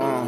Ah,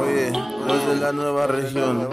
oye, los de la nueva región.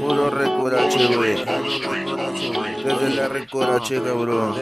Puro recurache, güey. Desde la recurache, cabrón.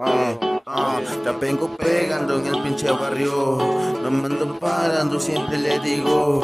Ah, ah, ya vengo pegando en el pinche barrio. No me ando parando, siempre le digo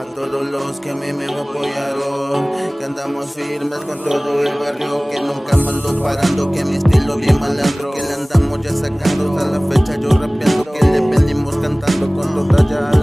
a todos los que a mí me apoyaron. Que andamos firmes con todo el barrio. Que nunca me ando parando. Que mi estilo bien malandro. Que le andamos ya sacando. A la fecha yo rapeando. Que le venimos cantando con toda ya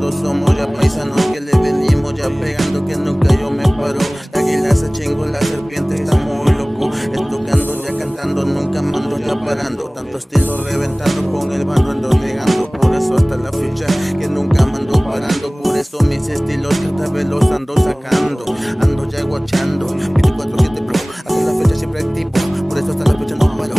Todos somos ya paisanos. Que le venimos ya pegando. Que nunca yo me paro. La águila se chingo, la serpiente está muy loco. Estocando ya cantando. Nunca mando ya parando. Tanto estilo reventando con el bando ando llegando. Por eso hasta la fecha que nunca mando parando. Por eso mis estilos cada vez los ando sacando. Ando ya guachando. 24-7 pro. Hasta la fecha siempre activo. Por eso hasta la fecha no paro.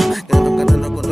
Quedando cantando con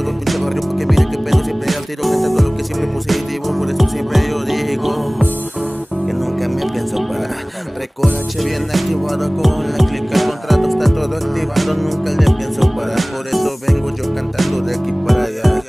Recolache bien activado con la clica. Contrato está todo activado, nunca le pienso parar. Por eso vengo yo cantando de aquí para allá.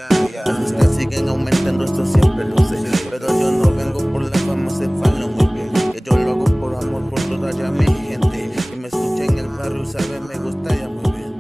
Las vistas siguen aumentando, esto siempre lo sé. Pero yo no vengo por la fama, se falo muy bien. Que yo lo hago por amor, por toda ya mi gente. Que me escucha en el barrio, sabe, me gusta ya muy bien.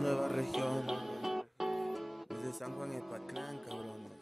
Nueva región. Los de San Juan Epaclán, cabrón.